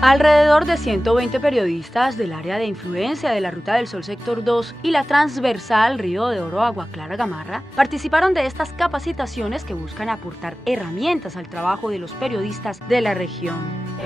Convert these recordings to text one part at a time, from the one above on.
Alrededor de 120 periodistas del área de influencia de la Ruta del Sol Sector 2 y la transversal Río de Oro Agua Clara Gamarra participaron de estas capacitaciones que buscan aportar herramientas al trabajo de los periodistas de la región.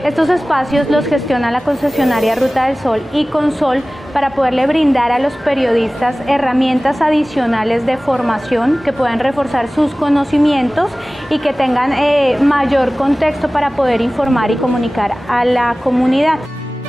Estos espacios los gestiona la concesionaria Ruta del Sol y Consol para poderle brindar a los periodistas herramientas adicionales de formación que puedan reforzar sus conocimientos y que tengan eh, mayor contexto para poder informar y comunicar a la comunidad.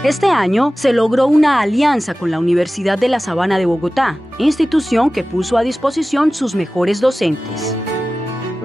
Este año se logró una alianza con la Universidad de la Sabana de Bogotá, institución que puso a disposición sus mejores docentes.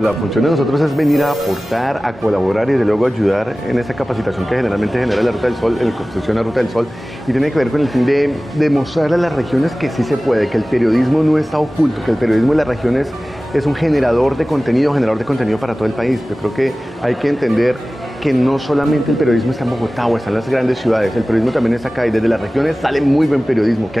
La función de nosotros es venir a aportar, a colaborar y de luego ayudar en esta capacitación que generalmente genera la Ruta del Sol, el Construcción de la Ruta del Sol, y tiene que ver con el fin de demostrar a las regiones que sí se puede, que el periodismo no está oculto, que el periodismo de las regiones es un generador de contenido, generador de contenido para todo el país. Yo creo que hay que entender que no solamente el periodismo está en Bogotá o está en las grandes ciudades, el periodismo también está acá y desde las regiones sale muy buen periodismo, que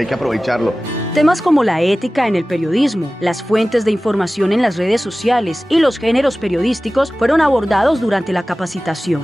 hay que aprovecharlo. Temas como la ética en el periodismo, las fuentes de información en las redes sociales y los géneros periodísticos fueron abordados durante la capacitación.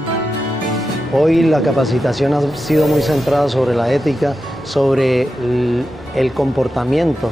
Hoy la capacitación ha sido muy centrada sobre la ética, sobre el, el comportamiento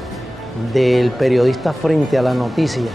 del periodista frente a la noticia.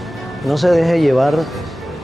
No se deje llevar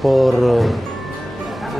por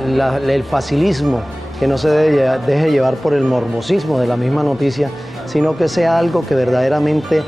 el facilismo, que no se deje llevar por el morbosismo de la misma noticia, sino que sea algo que verdaderamente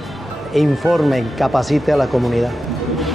informe capacite a la comunidad.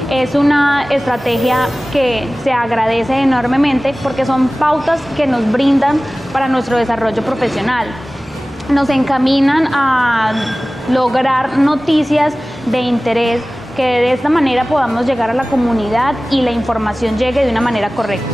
Es una estrategia que se agradece enormemente porque son pautas que nos brindan para nuestro desarrollo profesional. Nos encaminan a lograr noticias de interés que de esta manera podamos llegar a la comunidad y la información llegue de una manera correcta.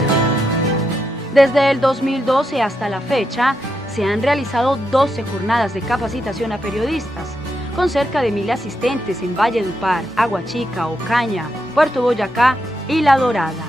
Desde el 2012 hasta la fecha, se han realizado 12 jornadas de capacitación a periodistas, con cerca de mil asistentes en Valle Dupar, Aguachica, Ocaña, Puerto Boyacá y La Dorada.